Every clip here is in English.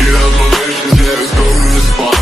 Get out my mansion, yeah, let's go to the spot.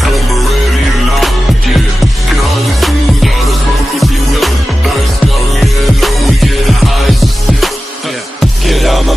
I'ma ready to. Yeah, can hardly see smoke if you will. We get high. Yeah. Get out my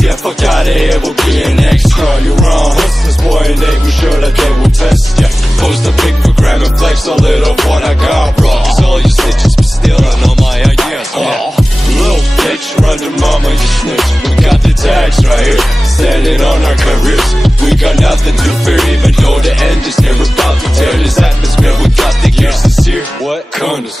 yeah, fuck out of here, we'll be an extra. You're hustlers, boy, and they sure that they will test ya. Yeah. Post a pic for gram and flex a little what I got raw. All you snitches, but still, I know my ideas. Oh. Little bitch, run to mama, you snitch got the tags right here, standing on our careers We got nothing to fear, even though the end is near about to tear this atmosphere We got the gears to steer, what? Condoms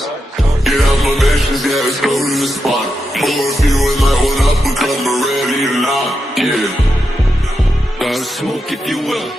Get out my mentions, yeah, it's going to the spot. Pour a few and light one up, become ready or not. Yeah. Gotta smoke if you will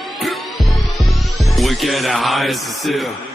We get as high as a seal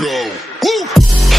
go. Woo!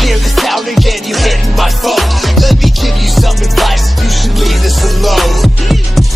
Hear the sound again, you hitting my phone. Let me give you some advice, you should leave this alone.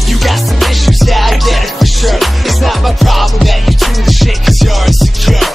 You got some issues, yeah, I get it for sure. It's not my problem that you do the shit cause you're insecure.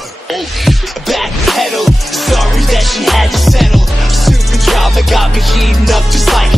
Backpedal, sorry that she had to settle. Stupid drama got me heating up just like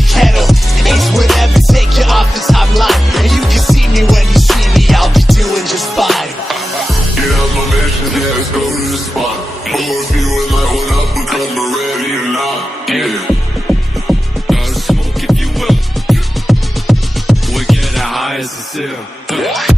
get